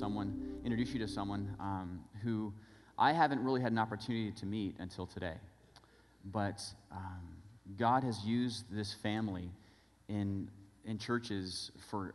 someone, introduce you to someone um, who I haven't really had an opportunity to meet until today. But um, God has used this family in, in churches for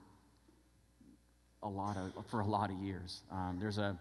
a lot of, for a lot of years. Um, there's a,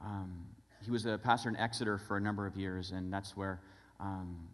um, he was a pastor in Exeter for a number of years, and that's where um,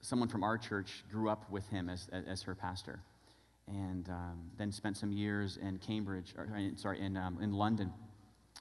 someone from our church grew up with him as, as her pastor. And um, then spent some years in Cambridge, or, sorry, in, um, in London.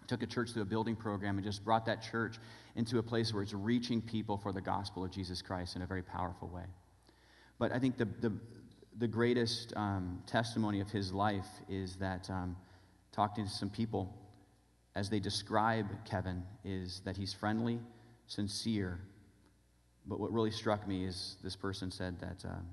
Took a church through a building program and just brought that church into a place where it's reaching people for the gospel of Jesus Christ in a very powerful way. But I think the, the, the greatest um, testimony of his life is that um, talking to some people as they describe Kevin is that he's friendly, sincere. But what really struck me is this person said that, um,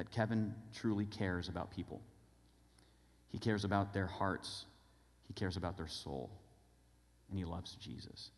that Kevin truly cares about people. He cares about their hearts, he cares about their soul, and he loves Jesus.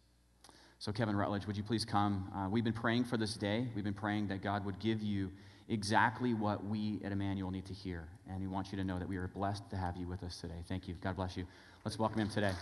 So, Kevin Rutledge, would you please come? Uh, we've been praying for this day. We've been praying that God would give you exactly what we at Emmanuel need to hear. And we want you to know that we are blessed to have you with us today. Thank you. God bless you. Let's welcome him today.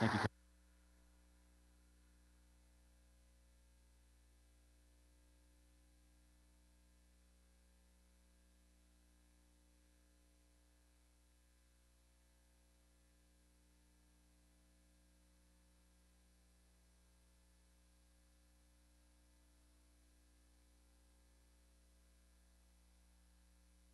Thank you.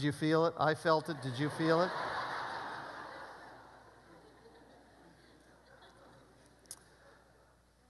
Did you feel it? I felt it. Did you feel it?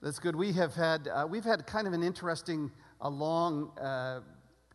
That's good. We have had uh, we've had kind of an interesting, a long uh,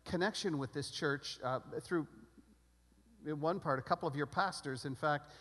connection with this church uh, through, in one part, a couple of your pastors. In fact,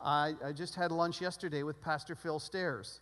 I, I just had lunch yesterday with Pastor Phil Stairs,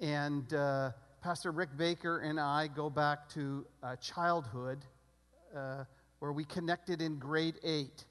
and uh, Pastor Rick Baker and I go back to uh, childhood. Where we connected in grade eight,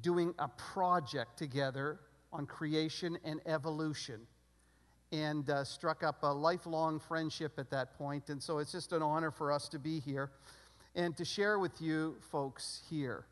doing a project together on creation and evolution, and uh, struck up a lifelong friendship at that point. And so it's just an honor for us to be here and to share with you folks here.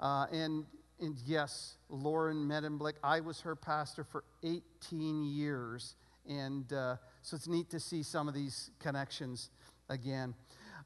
Uh, and, and yes, Lauren Medemblick, I was her pastor for 18 years. And uh, so it's neat to see some of these connections again.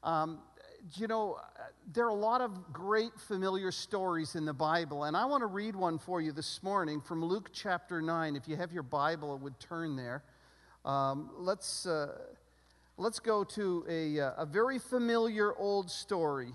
Um, you know, there are a lot of great familiar stories in the Bible, and I want to read one for you this morning from Luke chapter 9. If you have your Bible, it would turn there. Um, let's, uh, let's go to a, uh, a very familiar old story.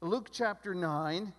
Luke chapter 9,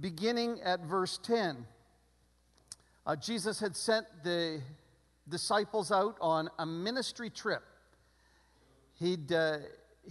beginning at verse 10. Uh, Jesus had sent the disciples out on a ministry trip. He'd uh,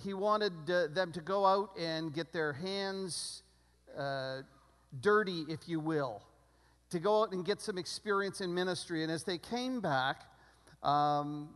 he wanted uh, them to go out and get their hands uh, dirty, if you will, to go out and get some experience in ministry. And as they came back, um,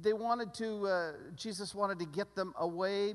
they wanted to, uh, Jesus wanted to get them away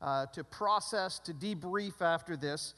uh, to process, to debrief after this.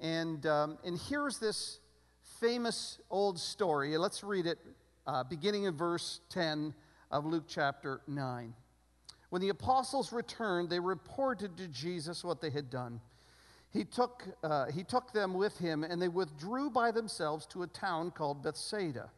And, um, and here's this famous old story. Let's read it, uh, beginning in verse 10 of Luke chapter 9. When the apostles returned, they reported to Jesus what they had done. He took, uh, he took them with him, and they withdrew by themselves to a town called Bethsaida.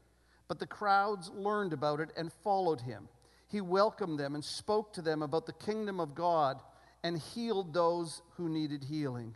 But the crowds learned about it and followed him. He welcomed them and spoke to them about the kingdom of God and healed those who needed healing.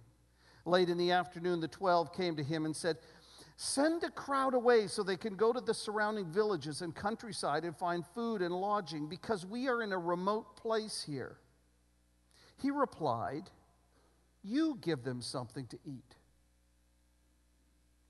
Late in the afternoon, the twelve came to him and said, Send a crowd away so they can go to the surrounding villages and countryside and find food and lodging because we are in a remote place here. He replied, You give them something to eat.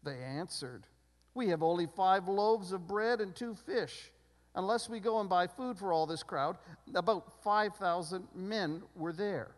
They answered, We have only five loaves of bread and two fish. Unless we go and buy food for all this crowd, about 5,000 men were there.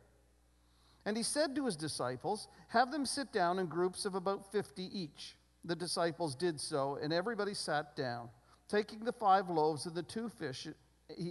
And he said to his disciples, Have them sit down in groups of about 50 each. The disciples did so, and everybody sat down. Taking the five loaves and the two fish,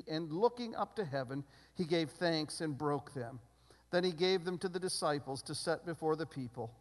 and looking up to heaven, he gave thanks and broke them. Then he gave them to the disciples to set before the people.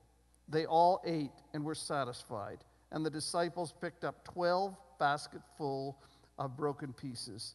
They all ate and were satisfied. And the disciples picked up 12 basketful of broken pieces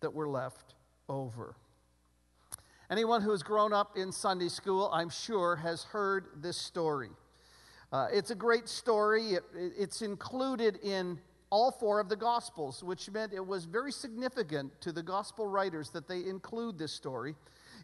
that were left over. Anyone who has grown up in Sunday school, I'm sure, has heard this story. Uh, it's a great story. It, it's included in all four of the Gospels, which meant it was very significant to the Gospel writers that they include this story.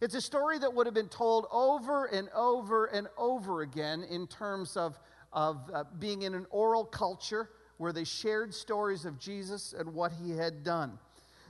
It's a story that would have been told over and over and over again in terms of, of uh, being in an oral culture where they shared stories of Jesus and what he had done.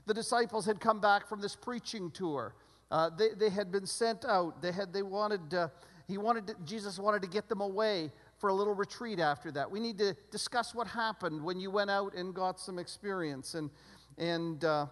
The disciples had come back from this preaching tour. Uh, they, they had been sent out. They had, they wanted, uh, he wanted, to, Jesus wanted to get them away for a little retreat after that. We need to discuss what happened when you went out and got some experience. And, and uh,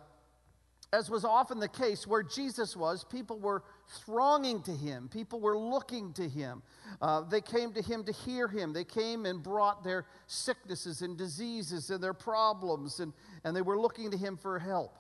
as was often the case, where Jesus was, people were thronging to him. People were looking to him. Uh, they came to him to hear him. They came and brought their sicknesses and diseases and their problems, and, and they were looking to him for help.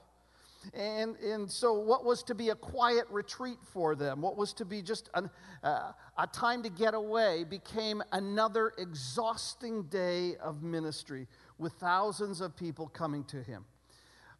And, and so, what was to be a quiet retreat for them, what was to be just an, uh, a time to get away, became another exhausting day of ministry with thousands of people coming to him.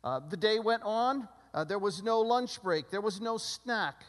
Uh, the day went on. Uh, there was no lunch break, there was no snack,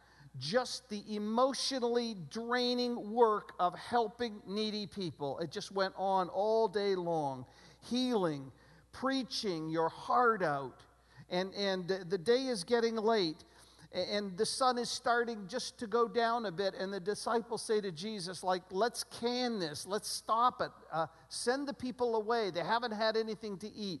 just the emotionally draining work of helping needy people. It just went on all day long, healing, preaching your heart out and, and the day is getting late and the sun is starting just to go down a bit and the disciples say to jesus like let's can this. Let's stop it. Uh, send the people away. They haven't had anything to eat.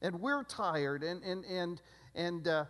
And we're tired and, and, and, and uh,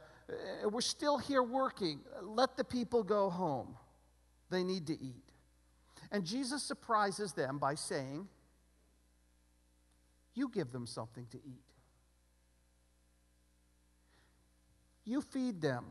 we're still here working. Let the people go home. They need to eat. And jesus surprises them by saying you give them something to eat you feed them.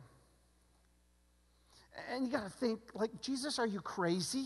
And you got to think, like, Jesus, are you crazy?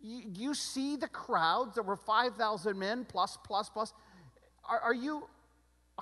You, you see the crowds? There were 5,000 men plus, plus, plus. Are, are, you,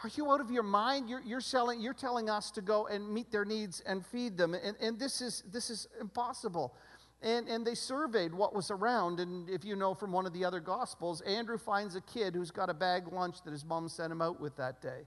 are you out of your mind? You're, you're, selling, you're telling us to go and meet their needs and feed them. And, and this, is, this is impossible. And, and they surveyed what was around. And if you know from one of the other Gospels, Andrew finds a kid who's got a bag lunch that his mom sent him out with that day.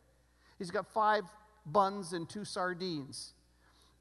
He's got five buns and two sardines.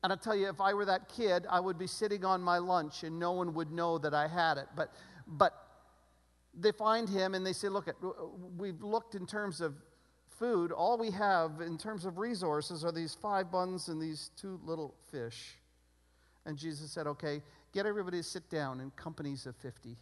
And I tell you, if I were that kid, I would be sitting on my lunch and no one would know that I had it. But, but they find him and they say, Look, we've looked in terms of food. All we have in terms of resources are these five buns and these two little fish. And Jesus said, Okay, get everybody to sit down in companies of 50.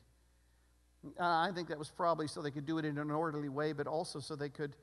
Uh, I think that was probably so they could do it in an orderly way, but also so they could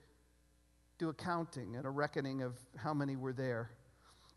do a counting and a reckoning of how many were there.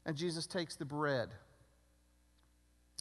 And Jesus takes the bread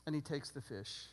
and he takes the fish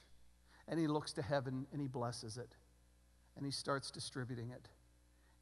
and he looks to heaven and he blesses it and he starts distributing it.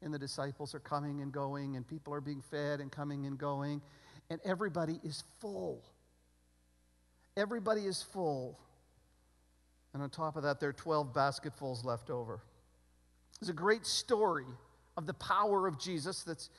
And the disciples are coming and going, and people are being fed and coming and going, and everybody is full. Everybody is full. And on top of that, there are 12 basketfuls left over. It's a great story of the power of Jesus that's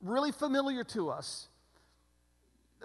really familiar to us.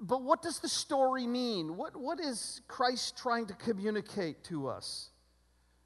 But what does the story mean? What, what is Christ trying to communicate to us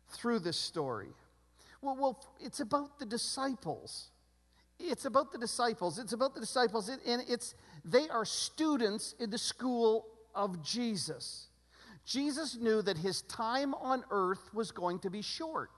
through this story? Well, well, it's about the disciples. It's about the disciples. It's about the disciples, and it's they are students in the school of Jesus. Jesus knew that his time on earth was going to be short.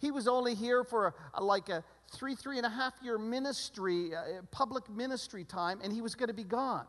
He was only here for a, a, like a three, three and a half year ministry, uh, public ministry time, and he was going to be gone.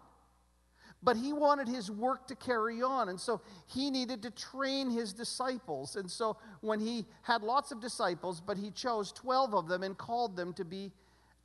But he wanted his work to carry on, and so he needed to train his disciples. And so when he had lots of disciples, but he chose 12 of them and called them to be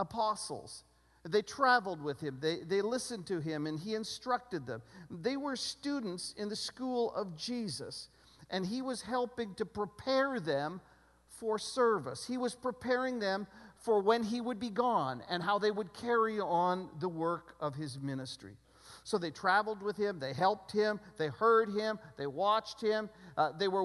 apostles. They traveled with him, they, they listened to him, and he instructed them. They were students in the school of Jesus, and he was helping to prepare them for service. He was preparing them for when he would be gone and how they would carry on the work of his ministry. So they traveled with him, they helped him, they heard him, they watched him, uh, they were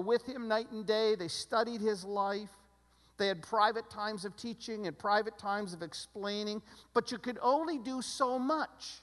with him night and day, they studied his life. They had private times of teaching and private times of explaining, but you could only do so much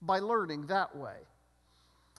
by learning that way.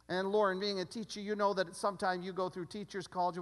And Lauren, being a teacher, you know that sometimes you go through teachers' college,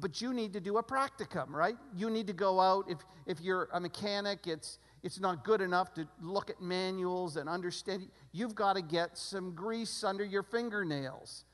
but you need to do a practicum, right? You need to go out. If, if you're a mechanic, it's, it's not good enough to look at manuals and understand. You've got to get some grease under your fingernails.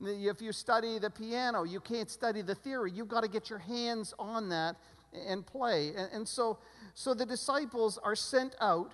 If you study the piano, you can't study the theory. You've got to get your hands on that and play. And, and so, so the disciples are sent out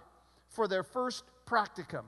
for their first practicum.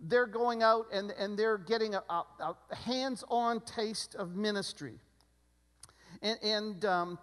They're going out and, and they're getting a, a, a hands on taste of ministry. And, and um,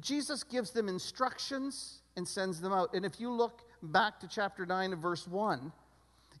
Jesus gives them instructions and sends them out. And if you look back to chapter 9 of verse 1,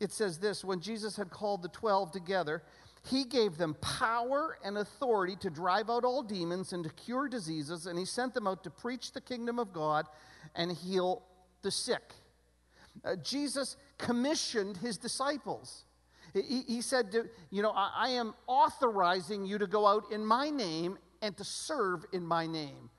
it says this When Jesus had called the 12 together, he gave them power and authority to drive out all demons and to cure diseases, and he sent them out to preach the kingdom of God and heal the sick. Uh, Jesus commissioned his disciples. He, he said, to, You know, I, I am authorizing you to go out in my name and to serve in my name,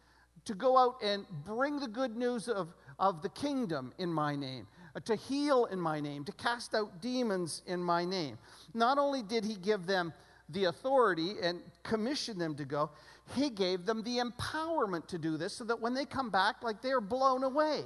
to go out and bring the good news of, of the kingdom in my name, uh, to heal in my name, to cast out demons in my name. Not only did he give them the authority and commission them to go, he gave them the empowerment to do this so that when they come back, like they're blown away.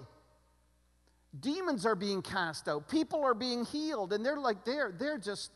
Demons are being cast out, people are being healed, and they're like, they're, they're just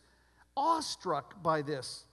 awestruck by this.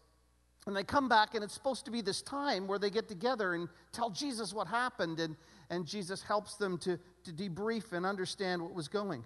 And they come back, and it's supposed to be this time where they get together and tell Jesus what happened, and, and Jesus helps them to, to debrief and understand what was going.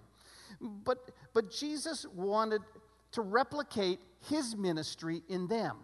But, but Jesus wanted to replicate his ministry in them.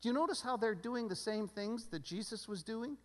Do you notice how they're doing the same things that Jesus was doing?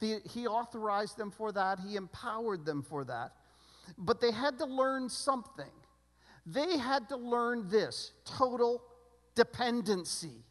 The, he authorized them for that, he empowered them for that. But they had to learn something. They had to learn this total dependency.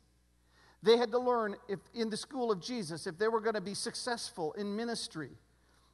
They had to learn if in the school of Jesus, if they were going to be successful in ministry,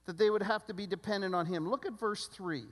that they would have to be dependent on him. Look at verse 3.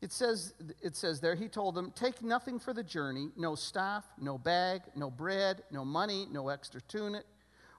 It says, it says there, he told them, Take nothing for the journey no staff, no bag, no bread, no money, no extra tunic.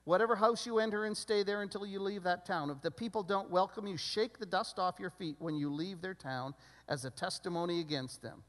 Whatever house you enter and stay there until you leave that town. If the people don't welcome you, shake the dust off your feet when you leave their town as a testimony against them.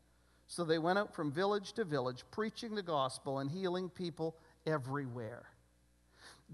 So they went out from village to village, preaching the gospel and healing people everywhere.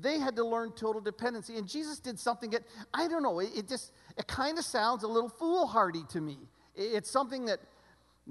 They had to learn total dependency. And Jesus did something that, I don't know, it, it just, it kind of sounds a little foolhardy to me. It's something that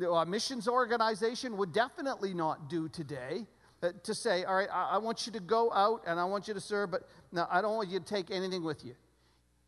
a missions organization would definitely not do today. Uh, to say, all right, I, I want you to go out and I want you to serve, but now I don't want you to take anything with you.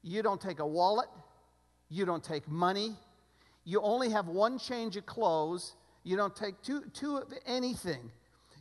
You don't take a wallet, you don't take money, you only have one change of clothes, you don't take two, two of anything.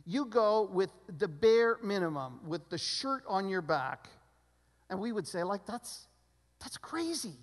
You go with the bare minimum, with the shirt on your back. And we would say, like, that's, that's crazy.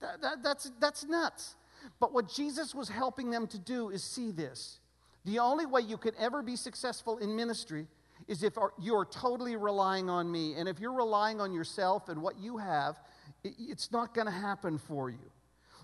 That, that, that's, that's nuts. But what Jesus was helping them to do is see this. The only way you can ever be successful in ministry is if you're totally relying on me. And if you're relying on yourself and what you have, it's not going to happen for you.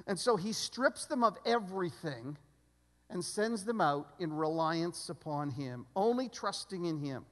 And so he strips them of everything and sends them out in reliance upon him, only trusting in him.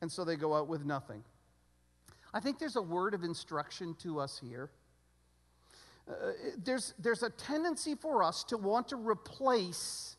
And so they go out with nothing. I think there's a word of instruction to us here. Uh, there's, there's a tendency for us to want to replace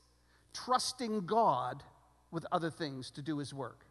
trusting God with other things to do his work.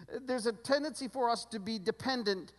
Uh, there's a tendency for us to be dependent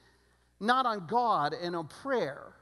not on God and on prayer,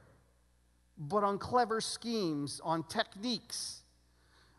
but on clever schemes, on techniques,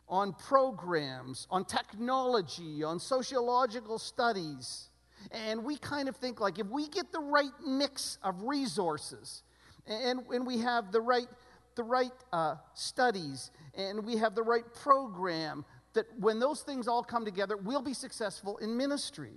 on programs, on technology, on sociological studies. And we kind of think like if we get the right mix of resources, and, and we have the right, the right uh, studies and we have the right program, that when those things all come together, we'll be successful in ministry.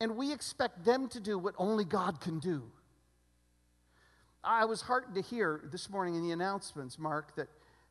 And we expect them to do what only God can do. I was heartened to hear this morning in the announcements, Mark, that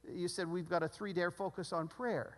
you said we've got a three day focus on prayer.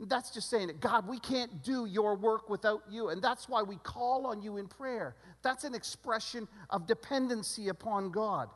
That's just saying that, God, we can't do your work without you. And that's why we call on you in prayer. That's an expression of dependency upon God.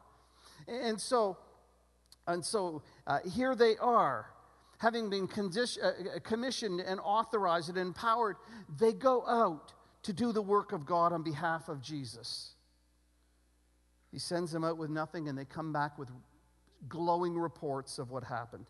And so, and so uh, here they are, having been condition, uh, commissioned and authorized and empowered, they go out to do the work of God on behalf of Jesus. He sends them out with nothing, and they come back with glowing reports of what happened.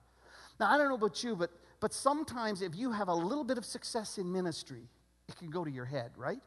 Now, I don't know about you, but but sometimes, if you have a little bit of success in ministry, it can go to your head, right?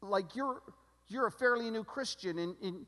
Like you're, you're a fairly new Christian and, and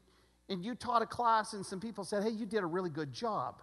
and you taught a class, and some people said, Hey, you did a really good job.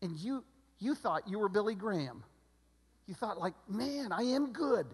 And you, you thought you were Billy Graham. You thought, like, man, I am good.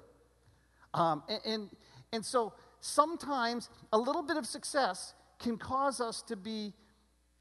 Um, and, and, and so sometimes a little bit of success can cause us to be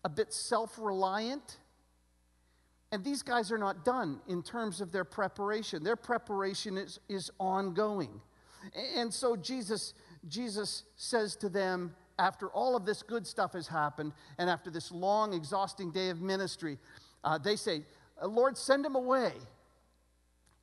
a bit self reliant. And these guys are not done in terms of their preparation. Their preparation is, is ongoing. And so Jesus, Jesus says to them, after all of this good stuff has happened, and after this long, exhausting day of ministry, uh, they say, Lord, send them away.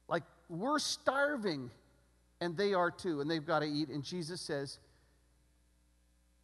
Like, we're starving, and they are too, and they've got to eat. And Jesus says,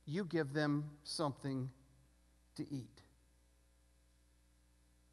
You give them something to eat.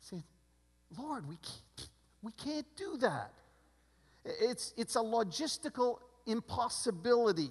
Say, Lord, we can't, we can't do that. It's, it's a logistical impossibility.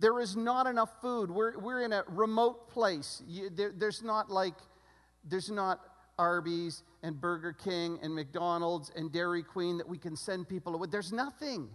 There is not enough food. We're, we're in a remote place. You, there, there's not like, there's not Arby's and Burger King and McDonald's and Dairy Queen that we can send people away. There's nothing.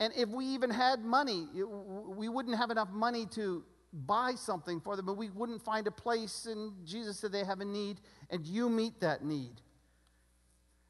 And if we even had money, we wouldn't have enough money to buy something for them, but we wouldn't find a place. And Jesus said they have a need, and you meet that need.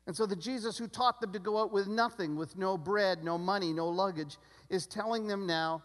And so the Jesus who taught them to go out with nothing, with no bread, no money, no luggage, is telling them now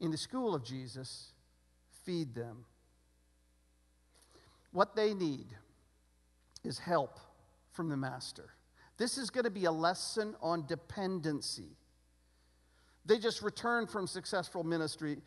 in the school of Jesus feed them. What they need is help from the Master. This is going to be a lesson on dependency. They just returned from successful ministry,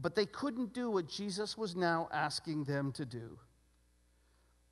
but they couldn't do what Jesus was now asking them to do.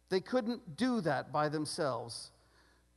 They couldn't do that by themselves.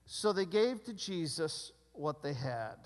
So they gave to Jesus what they had,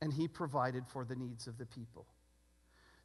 and he provided for the needs of the people.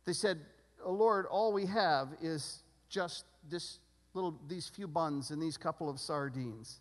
They said, oh, Lord, all we have is just this little, these few buns and these couple of sardines.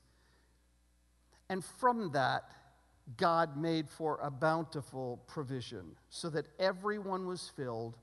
And from that, God made for a bountiful provision so that everyone was filled.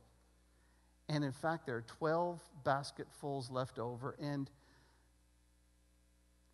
And in fact, there are 12 basketfuls left over. And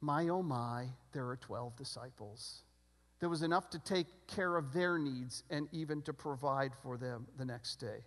my oh my, there are 12 disciples. There was enough to take care of their needs and even to provide for them the next day.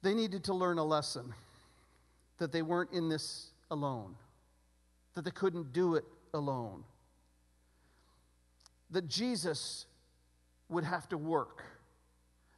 They needed to learn a lesson that they weren't in this alone, that they couldn't do it alone, that Jesus would have to work,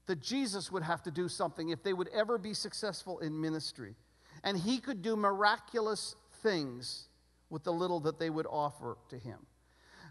that Jesus would have to do something if they would ever be successful in ministry. And he could do miraculous things with the little that they would offer to him.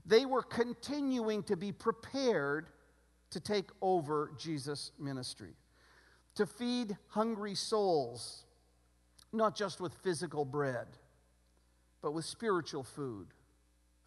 They were continuing to be prepared to take over Jesus' ministry to feed hungry souls, not just with physical bread, but with spiritual food,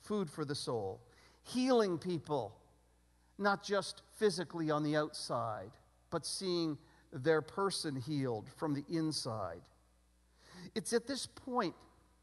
food for the soul, healing people, not just physically on the outside, but seeing their person healed from the inside. It's at this point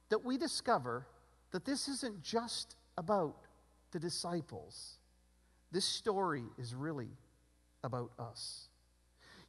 that we discover that this isn't just about the disciples. This story is really about us.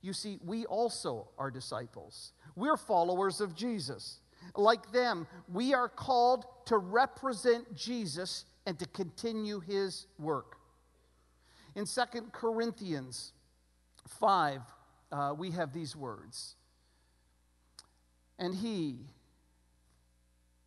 You see, we also are disciples. We're followers of Jesus. Like them, we are called to represent Jesus and to continue his work. In Second Corinthians 5, uh, we have these words And he,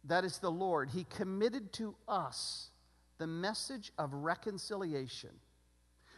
that is the Lord, he committed to us the message of reconciliation.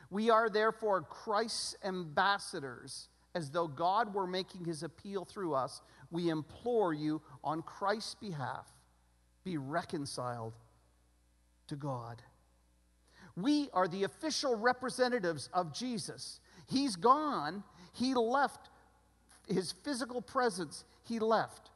We are therefore Christ's ambassadors, as though God were making his appeal through us. We implore you on Christ's behalf be reconciled to God. We are the official representatives of Jesus. He's gone, he left his physical presence, he left.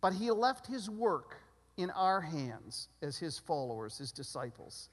But he left his work in our hands as his followers, his disciples.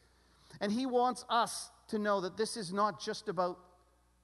And he wants us to know that this is not just about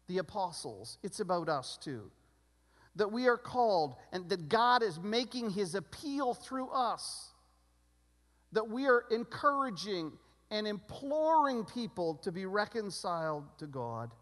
the apostles, it's about us too. That we are called and that God is making his appeal through us. That we are encouraging and imploring people to be reconciled to God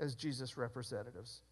as Jesus' representatives.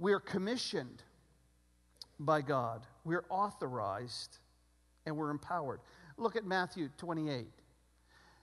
We are commissioned by God, we're authorized, and we're empowered. Look at Matthew 28.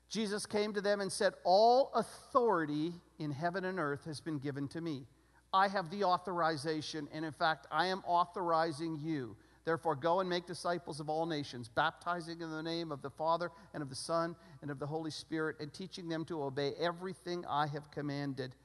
Jesus came to them and said, All authority in heaven and earth has been given to me. I have the authorization, and in fact, I am authorizing you. Therefore, go and make disciples of all nations, baptizing in the name of the Father and of the Son and of the Holy Spirit, and teaching them to obey everything I have commanded.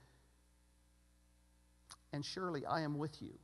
And surely I am with you,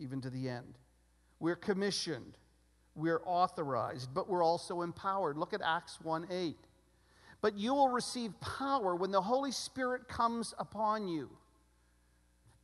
even to the end. We're commissioned, we're authorized, but we're also empowered. Look at Acts 1 8. But you will receive power when the Holy Spirit comes upon you.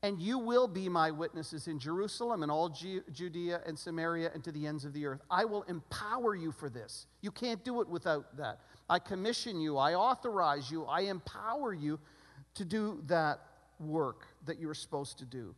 And you will be my witnesses in Jerusalem and all Judea and Samaria and to the ends of the earth. I will empower you for this. You can't do it without that. I commission you, I authorize you, I empower you to do that work that you're supposed to do.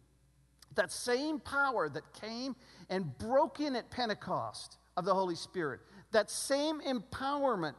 That same power that came and broke in at Pentecost of the Holy Spirit, that same empowerment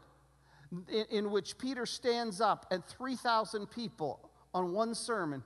in, in which Peter stands up and 3,000 people on one sermon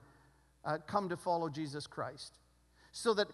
uh, come to follow Jesus Christ. So that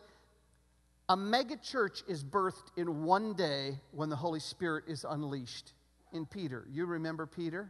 a mega church is birthed in one day when the Holy Spirit is unleashed in Peter. You remember Peter?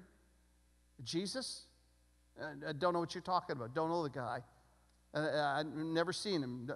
Jesus? Uh, I don't know what you're talking about. Don't know the guy. Uh, I've never seen him. Uh,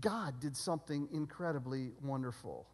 God did something incredibly wonderful.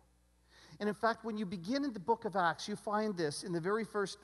And in fact, when you begin in the book of Acts, you find this in the very first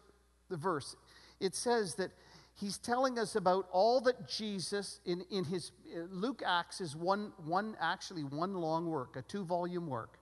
verse. It says that he's telling us about all that Jesus, in, in his, uh, Luke Acts is one, one, actually one long work, a two volume work.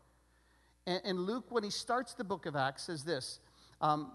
And, and, Luke, when he starts the book of Acts, says this um,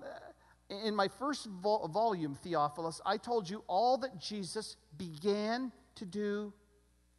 In my first vol- volume, Theophilus, I told you all that Jesus began to do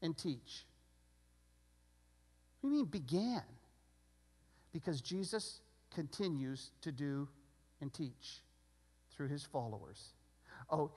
and teach. What do you mean began? Because Jesus continues to do and teach through his followers. Oh,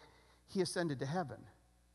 he ascended to heaven,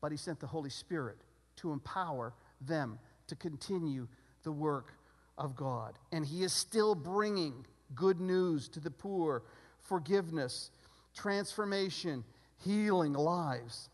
but he sent the Holy Spirit to empower them to continue the work of God. And he is still bringing good news to the poor, forgiveness, transformation, healing lives.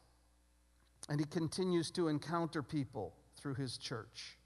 And he continues to encounter people through his church.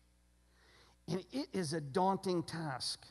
And it is a daunting task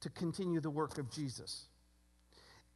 to continue the work of Jesus.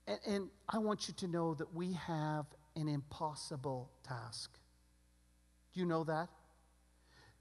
And, and, I want you to know that we have an impossible task. Do you know that?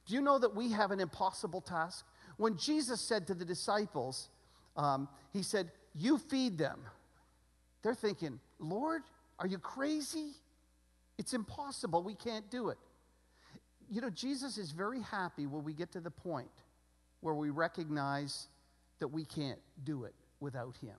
Do you know that we have an impossible task? When Jesus said to the disciples, um, He said, You feed them. They're thinking, Lord, are you crazy? It's impossible. We can't do it. You know, Jesus is very happy when we get to the point where we recognize that we can't do it without Him.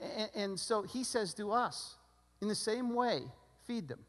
And, and so He says to us, in the same way, feed them.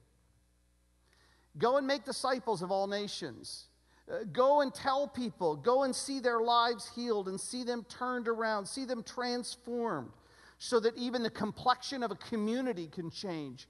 Go and make disciples of all nations. Uh, go and tell people. Go and see their lives healed and see them turned around, see them transformed, so that even the complexion of a community can change.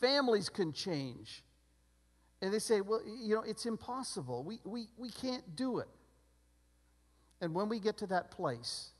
Families can change. And they say, well, you know, it's impossible. We, we, we can't do it. And when we get to that place,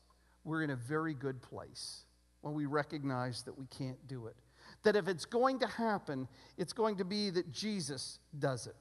we're in a very good place when we recognize that we can't do it. That if it's going to happen, it's going to be that Jesus does it.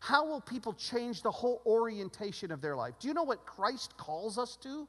How will people change the whole orientation of their life? Do you know what Christ calls us to?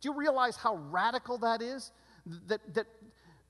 Do you realize how radical that is? That, that,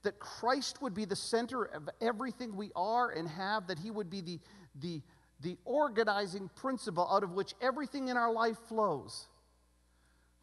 that Christ would be the center of everything we are and have, that He would be the, the, the organizing principle out of which everything in our life flows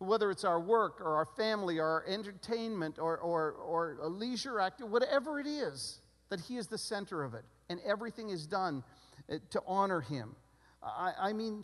whether it's our work or our family or our entertainment or, or, or a leisure activity, whatever it is, that He is the center of it. And everything is done eh, to honor Him. I, I mean,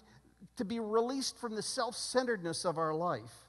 to be released from the self centeredness of our life,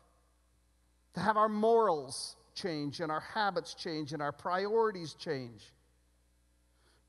to have our morals change and our habits change and our priorities change,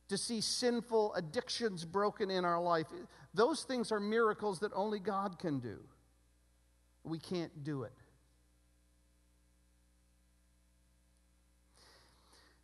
to see sinful addictions broken in our life. Those things are miracles that only God can do. We can't do it.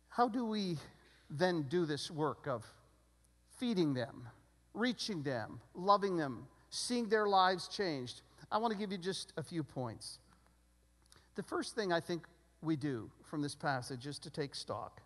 How do we then do this work of feeding them, reaching them, loving them, seeing their lives changed? I want to give you just a few points. The first thing I think we do from this passage is to take stock.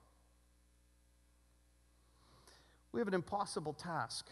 We have an impossible task.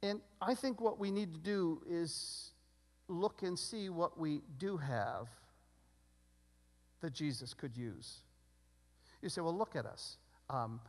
And I think what we need to do is look and see what we do have that Jesus could use. You say, well, look at us. Um,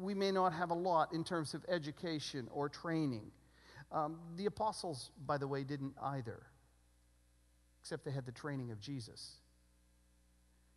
we may not have a lot in terms of education or training. Um, the apostles, by the way, didn't either, except they had the training of Jesus.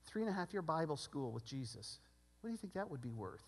Three and a half year Bible school with Jesus. What do you think that would be worth?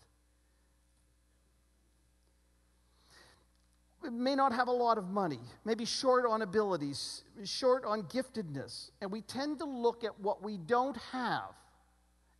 May not have a lot of money, maybe short on abilities, short on giftedness, and we tend to look at what we don't have.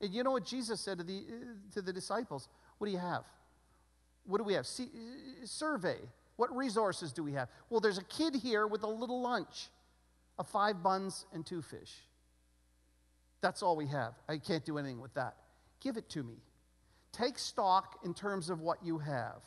And you know what Jesus said to the, to the disciples? What do you have? What do we have? See, survey. What resources do we have? Well, there's a kid here with a little lunch of five buns and two fish. That's all we have. I can't do anything with that. Give it to me. Take stock in terms of what you have.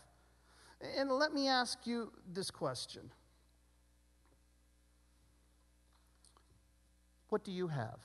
And let me ask you this question What do you have?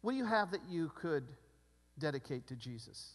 What do you have that you could dedicate to Jesus?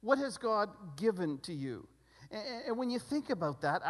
What has God given to you? And when you think about that,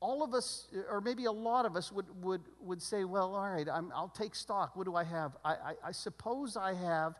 all of us, or maybe a lot of us, would, would, would say, Well, all right, I'll take stock. What do I have? I, I, I suppose I have,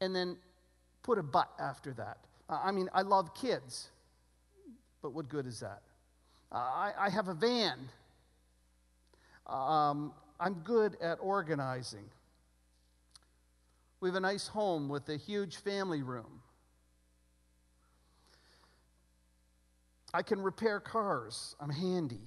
and then put a but after that. I mean, I love kids, but what good is that? I, I have a van. Um, I'm good at organizing. We have a nice home with a huge family room. I can repair cars. I'm handy.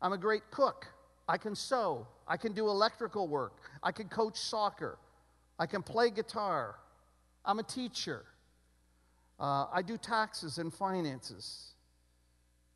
I'm a great cook. I can sew. I can do electrical work. I can coach soccer. I can play guitar. I'm a teacher. Uh, I do taxes and finances.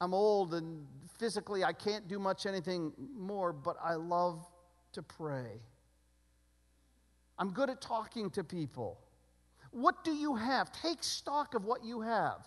I'm old and physically I can't do much anything more, but I love to pray. I'm good at talking to people. What do you have? Take stock of what you have.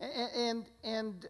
And, and, and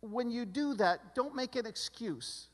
when you do that, don't make an excuse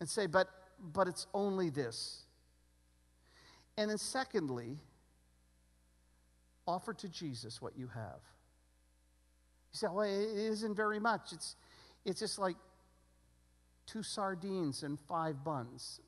and say, but, but it's only this. And then, secondly, offer to Jesus what you have. You say, well, it isn't very much. It's, it's just like two sardines and five buns.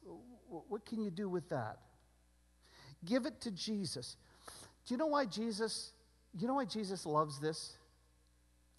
What can you do with that? Give it to Jesus. Do you know why Jesus, you know why Jesus loves this?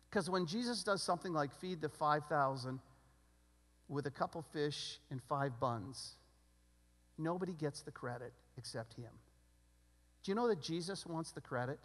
Because when Jesus does something like feed the 5,000 with a couple fish and five buns, nobody gets the credit except him. Do you know that Jesus wants the credit?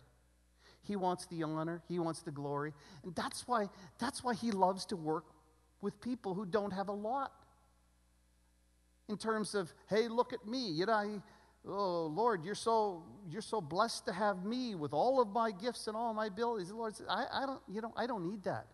He wants the honor, he wants the glory. And that's why that's why he loves to work with people who don't have a lot. In terms of, hey, look at me. You know, I, oh Lord, you're so you're so blessed to have me with all of my gifts and all my abilities. The Lord says, I, I don't, you know, I don't need that.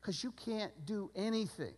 Because you can't do anything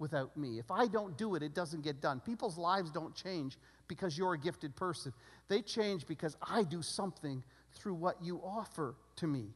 without me. If I don't do it, it doesn't get done. People's lives don't change because you're a gifted person. They change because I do something through what you offer to me.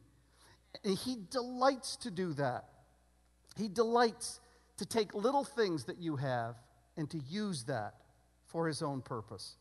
And he delights to do that. He delights to take little things that you have and to use that for his own purpose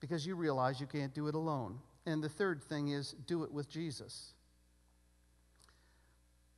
because you realize you can't do it alone. And the third thing is do it with Jesus.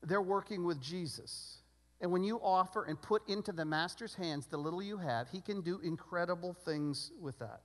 They're working with Jesus. And when you offer and put into the master's hands the little you have, he can do incredible things with that.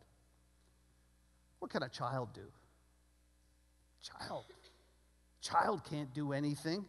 What can a child do? Child. Child can't do anything.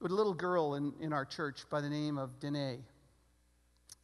Had a little girl in, in our church by the name of Danae.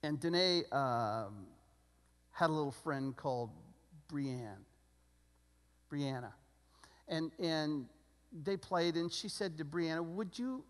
And Danae um, had a little friend called Brianne. Brianna. And, and they played, and she said to Brianna, Would you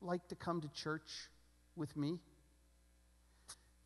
like to come to church with me?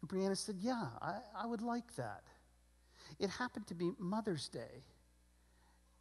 And Brianna said, Yeah, I, I would like that. It happened to be Mother's Day.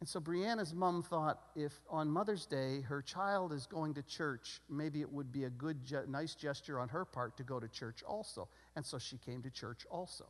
And so Brianna's mom thought if on Mother's Day her child is going to church, maybe it would be a good, nice gesture on her part to go to church also. And so she came to church also.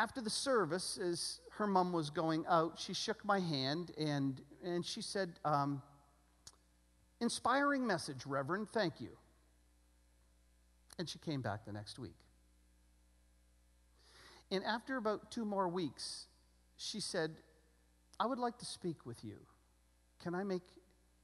After the service, as her mom was going out, she shook my hand and, and she said, um, Inspiring message, Reverend, thank you. And she came back the next week. And after about two more weeks, she said, I would like to speak with you. Can I make,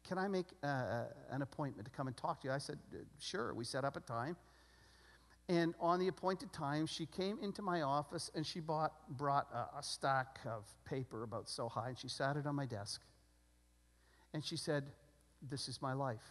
can I make uh, an appointment to come and talk to you? I said, Sure. We set up a time. And on the appointed time, she came into my office and she bought, brought a, a stack of paper about so high, and she sat it on my desk. And she said, This is my life.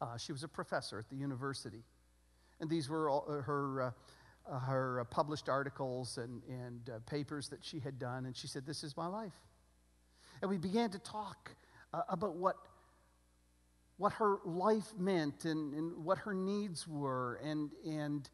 Uh, she was a professor at the university. And these were all, uh, her, uh, uh, her published articles and, and uh, papers that she had done. And she said, This is my life. And we began to talk uh, about what, what her life meant and, and what her needs were. And, and,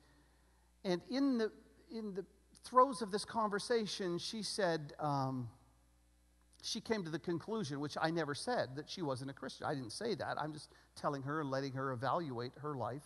and in, the, in the throes of this conversation, she said, um, she came to the conclusion, which I never said, that she wasn't a Christian. I didn't say that. I'm just telling her and letting her evaluate her life.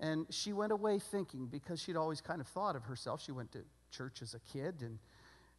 And she went away thinking, because she'd always kind of thought of herself, she went to church as a kid. And,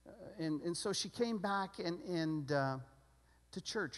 uh, and, and so she came back and, and uh, to church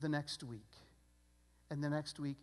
the next week and the next week.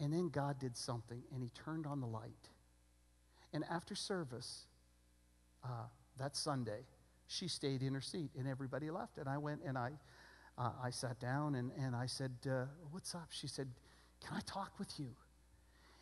And then God did something, and He turned on the light. And after service, uh, that Sunday, she stayed in her seat, and everybody left. And I went and I, uh, I sat down and, and I said, uh, What's up? She said, Can I talk with you?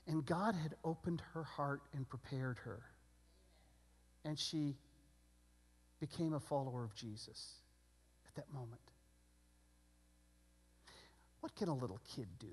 And God had opened her heart and prepared her. And she became a follower of Jesus at that moment. What can a little kid do?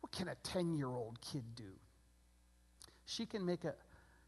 What can a 10 year old kid do? She can make a,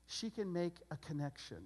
she can make a connection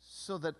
so that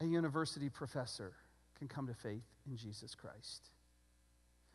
a university professor can come to faith in Jesus Christ.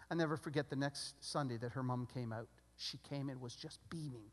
I never forget the next Sunday that her mom came out. She came and was just beaming.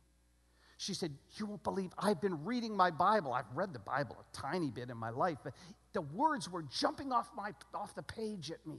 She said, You won't believe, I've been reading my Bible. I've read the Bible a tiny bit in my life, but the words were jumping off, my, off the page at me.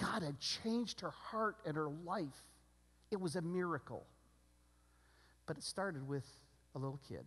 God had changed her heart and her life. It was a miracle. But it started with a little kid.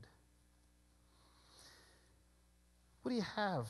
What do you have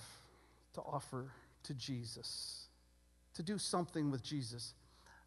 to offer to Jesus? To do something with Jesus?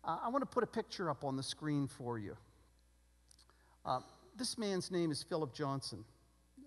Uh, I want to put a picture up on the screen for you. Uh, this man's name is Phillip Johnson.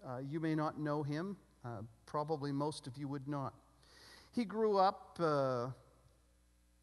Uh, you may not know him, uh, probably most of you would not. He grew up,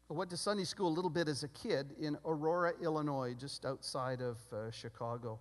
uh, went to Sunday school a little bit as a kid in Aurora, Illinois, just outside of uh, Chicago,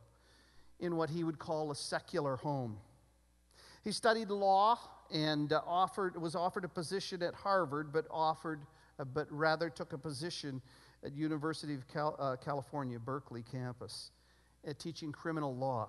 in what he would call a secular home. He studied law and offered, was offered a position at Harvard, but offered, but rather took a position at University of Cal, uh, California, Berkeley campus, at uh, teaching criminal law.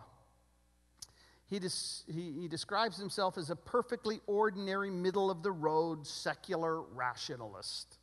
He, he, he describes himself as a perfectly ordinary, middle of the road, secular rationalist.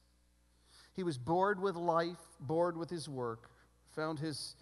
He was bored with life, bored with his work, found his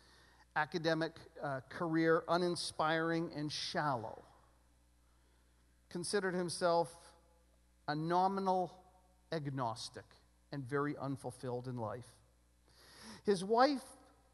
academic uh, career uninspiring and shallow, considered himself a nominal agnostic and very unfulfilled in life. His wife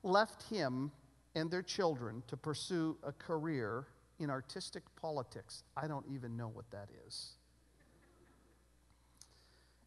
left him and their children to pursue a career in artistic politics. I don't even know what that is.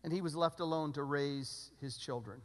And he was left alone to raise his children.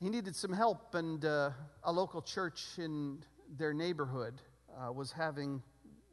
He needed some help, and uh, a local church in their neighborhood uh, was having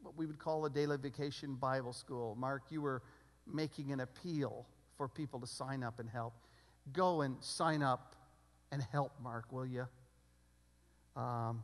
what we would call a daily vacation Bible school. Mark, you were making an appeal for people to sign up and help. Go and sign up and help, Mark, will you? Um,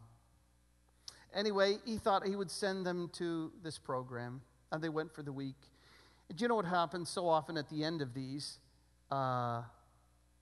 anyway, he thought he would send them to this program, and they went for the week. And you know what happens so often at the end of these? Uh,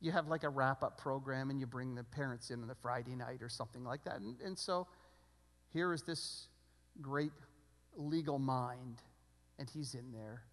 you have like a wrap up program, and you bring the parents in on the Friday night or something like that. And, and so here is this great legal mind, and he's in there.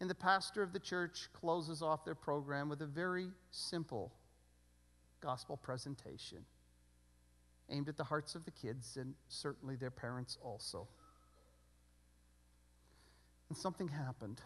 And the pastor of the church closes off their program with a very simple gospel presentation aimed at the hearts of the kids and certainly their parents also. And something happened.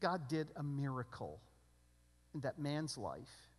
God did a miracle in that man's life.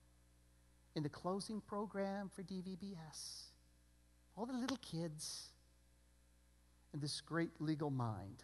In the closing program for DVBS, all the little kids, and this great legal mind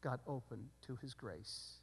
got open to his grace.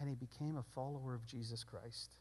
And he became a follower of Jesus Christ.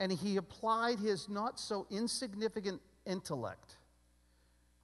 And he applied his not so insignificant intellect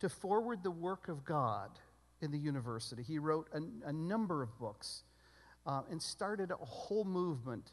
to forward the work of God in the university. He wrote a, a number of books uh, and started a whole movement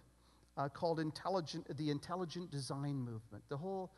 uh, called intelligent, the intelligent design movement, the whole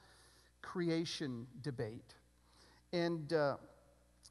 creation debate. And uh,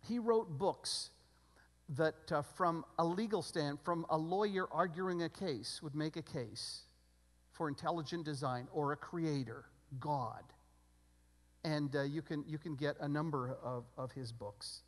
he wrote books that, uh, from a legal stand, from a lawyer arguing a case, would make a case for intelligent design or a creator, God. And uh, you, can, you can get a number of, of his books.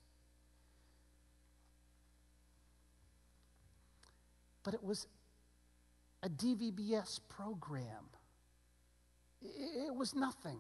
But it was a DVBS program. It was nothing.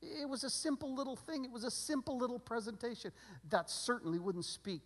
It was a simple little thing. It was a simple little presentation. That certainly wouldn't speak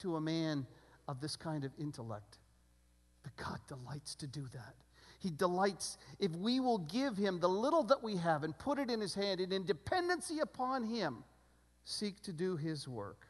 to a man of this kind of intellect. But God delights to do that. He delights if we will give him the little that we have and put it in his hand and in dependency upon him, seek to do his work.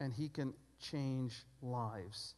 And he can change lives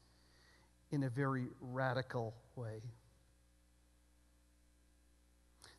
in a very radical way.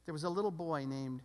There was a little boy named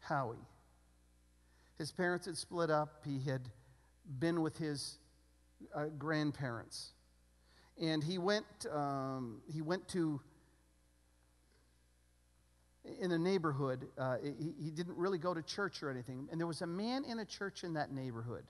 Howie. His parents had split up. He had been with his uh, grandparents. And he went, um, he went to, in a neighborhood, uh, he, he didn't really go to church or anything. And there was a man in a church in that neighborhood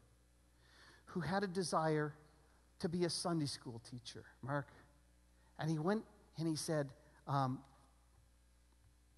who had a desire to be a Sunday school teacher, Mark. And he went and he said, um,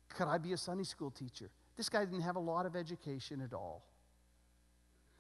Could I be a Sunday school teacher? This guy didn't have a lot of education at all.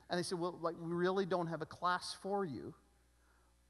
And they said, Well, like, we really don't have a class for you.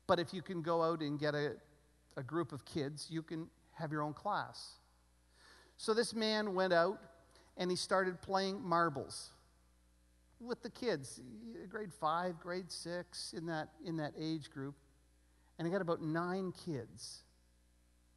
But if you can go out and get a, a group of kids, you can have your own class. So this man went out and he started playing marbles with the kids, grade five, grade six, in that, in that age group. And he got about nine kids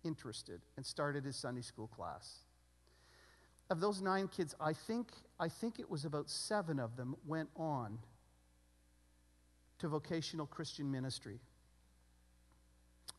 interested and started his Sunday school class. Of those nine kids, I think, I think it was about seven of them went on to vocational Christian ministry.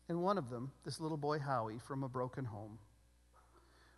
And one of them, this little boy Howie from a broken home,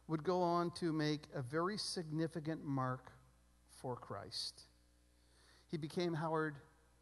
would go on to make a very significant mark for Christ. He became Howard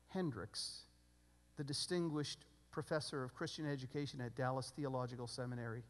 Hendricks, the distinguished professor of Christian education at Dallas Theological Seminary,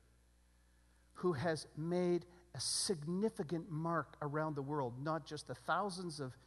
who has made a significant mark around the world, not just the thousands of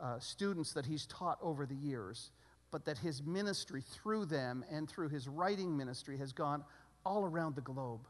uh, students that he's taught over the years, but that his ministry through them and through his writing ministry has gone all around the globe.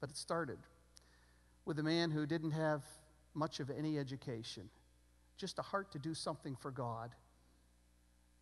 But it started with a man who didn't have much of any education just a heart to do something for God,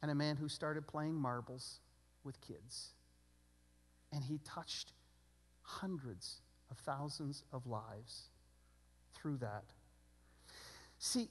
and a man who started playing marbles with kids. And he touched hundreds of thousands of lives through that. See,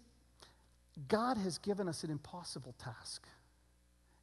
God has given us an impossible task.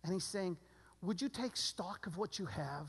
And He's saying, Would you take stock of what you have?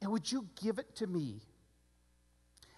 And would you give it to me?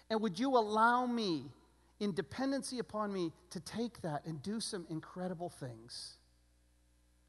And would you allow me in dependency upon me to take that and do some incredible things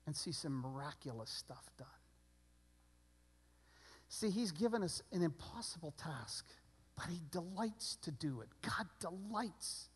and see some miraculous stuff done. See, He's given us an impossible task, but He delights to do it. God delights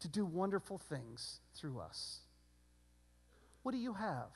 to do wonderful things through us. What do you have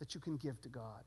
that you can give to God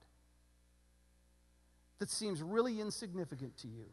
that seems really insignificant to you?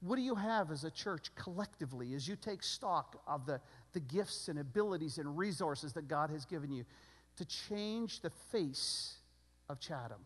What do you have as a church collectively as you take stock of the, the gifts and abilities and resources that God has given you to change the face of Chatham?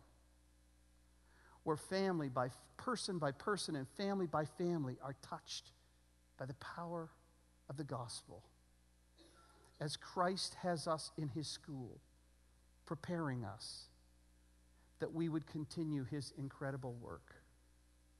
Where family by person by person and family by family are touched by the power of the gospel. As Christ has us in his school, preparing us that we would continue his incredible work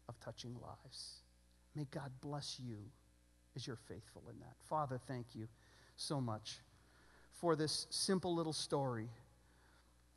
of touching lives. May God bless you as you're faithful in that. Father, thank you so much for this simple little story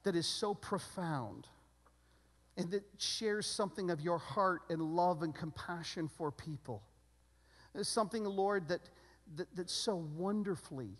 that is so profound and that shares something of your heart and love and compassion for people. It's something, Lord, that, that, that so wonderfully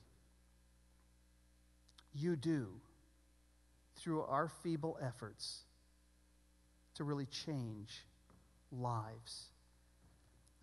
you do through our feeble efforts to really change lives.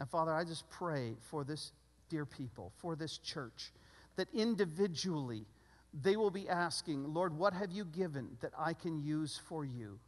And Father, I just pray for this dear people, for this church, that individually they will be asking, Lord, what have you given that I can use for you?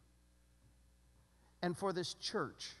and for this church,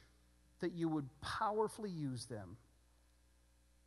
that you would powerfully use them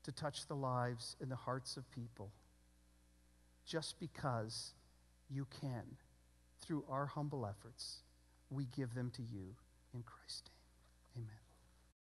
to touch the lives and the hearts of people just because you can. Through our humble efforts, we give them to you in Christ's name.